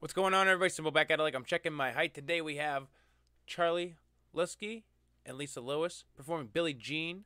What's going on, everybody? Simple back at it like I'm checking my height. Today we have Charly Luske and Lisa Lois performing Billie Jean.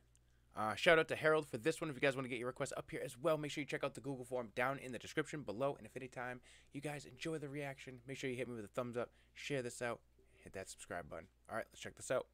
Uh, shout out to Harold for this one. If you guys want to get your requests up here as well, make sure you check out the Google form down in the description below. And if any time you guys enjoy the reaction, make sure you hit me with a thumbs up, share this out, hit that subscribe button. All right, let's check this out.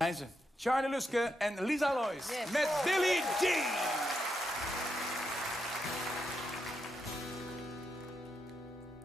Zijn Charly Luske en Lisa Lois met Billie Jean.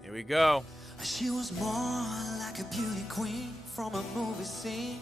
Here we go. She was more like a beauty queen from a movie scene.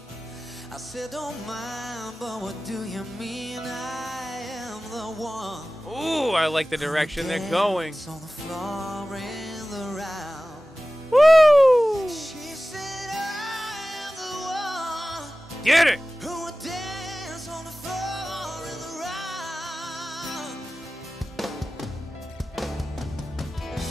I said, don't mind, but what do you mean? I am the one. Ooh, I like the direction they're going. On the floor in the round. Woo! She said, I am the one Get it!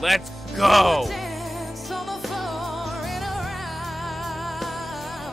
Let's go! Dance on the floor in a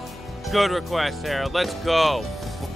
round. Good request, Harold. Let's go.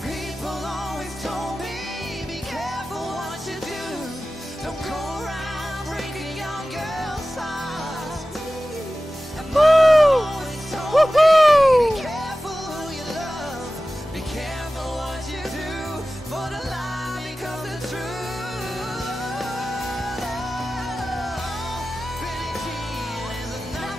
People always told me, be careful what you do. Don't go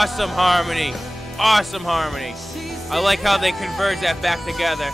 Awesome harmony. Awesome harmony. I like how they converge that back together.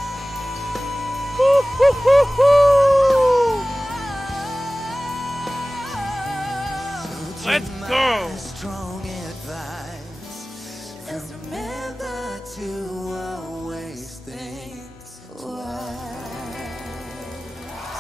Let's go. Strong advice. Just remember to always think twice.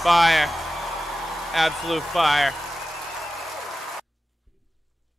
Fire. Absolute fire.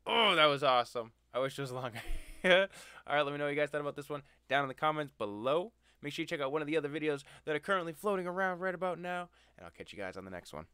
Oh, that was awesome. I wish it was longer. All right, let me know what you guys thought about this one down in the comments below. Make sure you check out one of the other videos that are currently floating around right about now, and I'll catch you guys on the next one.